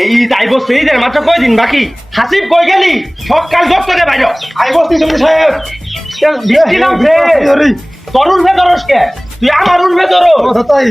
এই বসতে এই দেড় মাত্র কয়দিন বাকি? হাসিব কই গেলি? সকাল দশ থেকে বাইর আই বসতি জমি সাহেব। বৃষ্টি নামছে? তোর উঠবে ধরস কে? তুই আমার উঠবে ধরো তাই।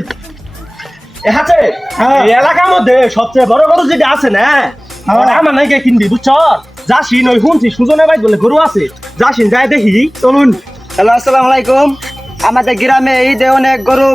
হাতে? হ্যাঁ। এই এলাকার মধ্যে সবচেয়ে বড় গরু যেটা আছে না হ্যাঁ। আমার নাকি কিনবি বুঝছ? যাসিন ওই শুনছি সুজনে ভাই বলে গরু আছে। যাসিন যাই দেখি। চলুন। হ্যালো আসসালামু আলাইকুম। আমাদের গ্রামে ঈদে অনেক গরু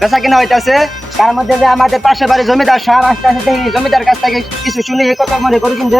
বেচা কিনা হইতাছে। তার মধ্যে যে আমাদের পাশে বাড়ি জমিদার সাহেব আসতে আসতে দেখি জমিদার কাছ থেকে কিছু শুনি এই কথা মনে গরু কিন্তু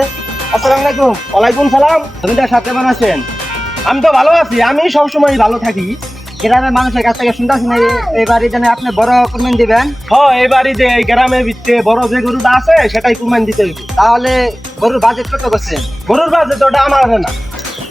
আসসালামু আলাইকুম। ওয়ালাইকুম সালাম। জমিদার সাহেব কেমন আছেন? আমি তো ভালো আছি। আমি সবসময় ভালো থাকি। গ্রামের মানুষের কাছ থেকে শুনতেছি না এই- বাড়ি যেন আপনি বড় কুরবানি দিবেন? হ এই বাড়িতে এই গ্রামের ভিতরে বড় যে গরুটা আছে সেটাই কুরবান দিতে হইবে। তাহলে গরুর বাজেট কত করছেন? গরুর বাজেট ওটা আমার না।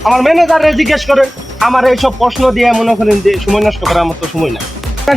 আমার ম্যানেজারে জিজ্ঞেস করেন আমার এইসব প্রশ্ন দিয়ে মনে করেন যে সময় নষ্ট করার মতো সময় না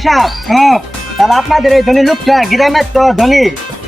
সাহেব হ্যাঁ। তাহলে আপনাদের এই ধনী লোকটা গ্রামের তো ধনী।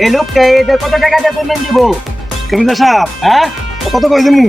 এই লোকটা এদের কত টাকা দিয়ে কুরবানি দিব? জমিদার সাহেব হ্যাঁ? কত কই দিমু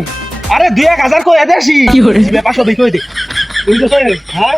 আরে দুই এক হাজার কই দেছি। পাঁচশো দুই কই দে সাহেব হ্যাঁ?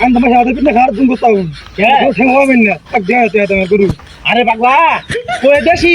আমি তোমার সাথে পিনে খারাপ দিন করতাম। কে? ঠেঙ্গা হবেন না। এক দেয়া দেয়া তোমার গরু। আরে পাগলা দেছি?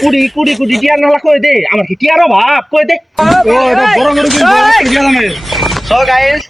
কুড়ি কুড়ি কুড়ি টিয়ার নালা কই দে? আমার কি টিয়ার অভাব? কই দে? ও এটা বড় গরু কিন্তু সো গাইস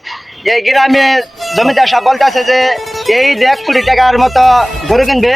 এই গ্রামে জমিদার সাহেব বলতেছে যে এই দেড় কোটি টাকার মতো গরু কিনবে।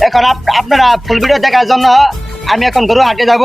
এখন আপ- আপনারা ফুল ভিডিও দেখার জন্য আমি এখন গরু হাটে যাব।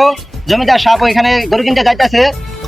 জমিদার সাপ ওইখানে গরু কিনতে যাইতেছে।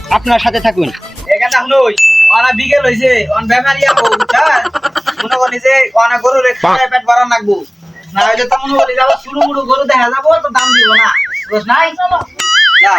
আপনার সাথে থাকুন। এখানে হলোই অনা বিকেল হইছে অন বেমারি আবো বুঝছাস মনে করি যে অনা গরু রে খায় পেট ভরা লাগবো। না হইলে তো মনে করি যাব শুরু মুড়ু গরু দেখা যাব তো দাম দিব না। বুঝ নাই চলো যা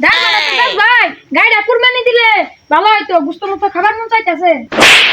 দেখ ভাই গাড়িটা কুরবানি দিলে ভালো হয়তো গুস্ত মুস্ত খাবার মন চাইতেছে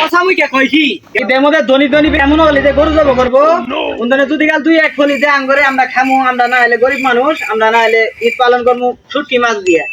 কথা মুই কে কই কি এই বেমদে ধনি ধনি এমন হলে যে গরু যাব করব উন্দনে যদি কাল দুই এক ফলি দে আঙ্গরে আমরা খামু আমরা না হলে গরিব মানুষ আমরা না হলে ঈদ পালন করব শুটকি মাছ দিয়ে।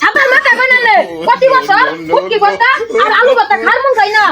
সাতার মাথা বানালে প্রতি বছর ফুটকি বস্তা আর আলু বস্তা খার মন চাই না।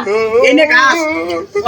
এই কাজ।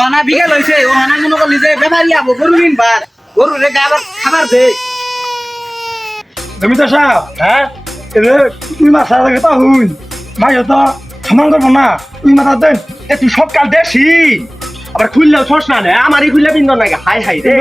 অনা বিকেল হইছে ও মনে করলি যে বেমারি আবো গরু কিনবার গরু রে আবার খাবার দে। জমিদার সাহেব হ্যাঁ এরে তুই মাছ সারা কথা হুই মাই তো সমান করব না। তুই মাথা দেন এ তুই সকাল দেছি আবার খুললেও ছোস না নে। আমারই খুললে বিন্দন নাকি হাই হাই রে।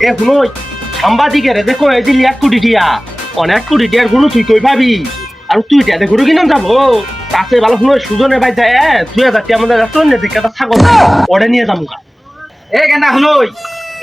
এ শুনোই সাংবাদিকের দেখো এই দিলি এক কোটি টিয়া অনেক কোটি টিয়ার গরু তুই কই পাবি? আর তুই টিয়াতে গরু কিনান যাব? তাতে ভালো শুনোই সুজনে ভাই যায় এ, দুই হাজার টিয়া আমাদের দিকে একটা ছাগল। নিয়ে যাব এ কেনা শুনোই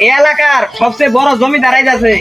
এই এলাকার সবচেয়ে বড় জমিদার আইতাছে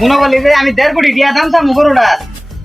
মনে করলি যে আমি দেড় কোটি দিয়া দাম চামু গরুটার।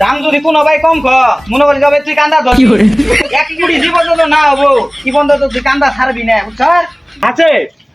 দাম যদি কোনো ভাই কম খ মনে করলি যাবে তুই কান্দা ধর। এক কোটি জীবন তো না হব কি বন্ধ তো তুই কান্দা ছাড়বি না বুঝছার? আছে।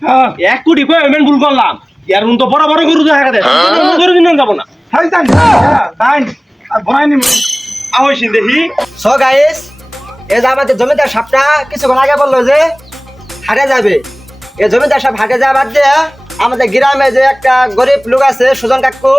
হ্যাঁ। এক কোটি কই এমন ভুল করলাম। ইয়ার তো বড় বড় গরু দেখা গেছে। গরু কিনান যাব না। হাই আর বনাই নিমু আহইছিন দেখি। সো গাইস এই যে আমাদের জমিদার সাপটা কিছুক্ষণ আগে বলল যে হাটে যাবে। এই জমিদার সাপ হাটে যাওয়া বাদ দিয়ে আমাদের গ্রামে যে একটা গরিব লোক আছে সুজন কাকু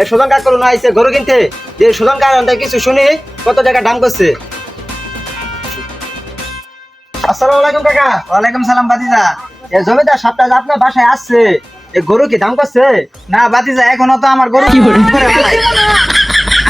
এই সুজন কাকুর না আইছে গরু কিনতে? যে সুজন কিছু শুনি? কত টাকা দাম করছে? আসসালামু আলাইকুম কাকা। ওয়ালাইকুম সালাম বাতিজা এই জমিদার আপনার বাসায় আসছে এই গরু কি দাম করছে? না বাতিজা এখনও তো আমার গরু করে ফেলাই।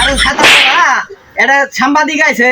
আরে ছাতা এটা সাংবাদিক আছে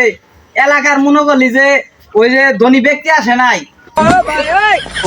এলাকার মনে করলি যে ওই যে ধনী ব্যক্তি আসে নাই।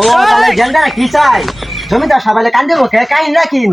ও তাহলে গেন্দারা কি চাই জমিদার সাবাইলে কান্দে বকে কাহিন রাখিন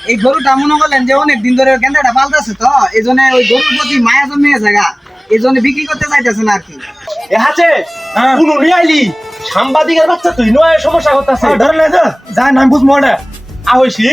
এই গরুটা মনে করলেন যে অনেক দিন ধরে গেন্দাটা পাল্টাছে তো এই জন্য ওই গরুর প্রতি মায়া জন্মিয়েছে গা। এই জন্য বিক্রি করতে চাইতেছে না আর কি। এ হাতে হ্যাঁ। কোন নিয়ে আইলি? সাংবাদিকের বাচ্চা তুই নয় সমস্যা করতেছে। ধরে লে যা যাই নাম বুঝ আহইছি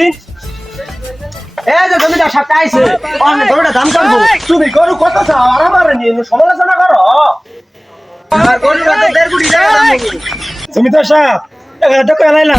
এই যে জমিদার সাপটা আইছে। অনেক গরুটা দাম করব তুমি গরু কত চাও? আর আমার নিয়ে সমালোচনা করো। আমার গরুটা তো দেড় কোটি টাকা দাম জমিদার সাহেব এটা কই লাইলাম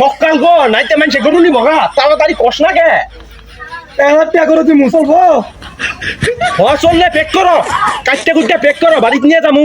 সকাল গো নাইতে মানুষে গরু নিব গা তাড়াতাড়ি কষ না কে? এক হাজার টাকা করে দিমু চলবো হ চললে পেক করো। কাটতে কুটতে পেক করো বাড়িতে নিয়ে যামু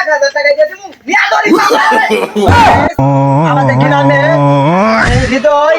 আমি আমাদের হৃদয়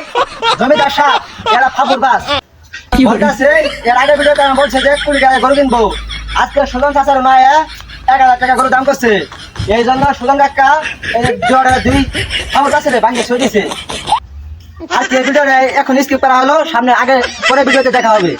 জমিদার এরা ফাবুর বাস। এর আগে ভিডিওতে বলছে যে কুড়ি টাকা গরু কিনবো। আজকে সুজন চাচার মায়ে এক হাজার টাকা করে দাম করছে। এই জন্য সুজন কাকা দুই ফাবুর বাসে ভাঙ্গে ছড়িয়েছে আজকে ভিডিওটা এখন স্কিপ করা হলো, সামনে আগে পরে ভিডিওতে দেখা হবে।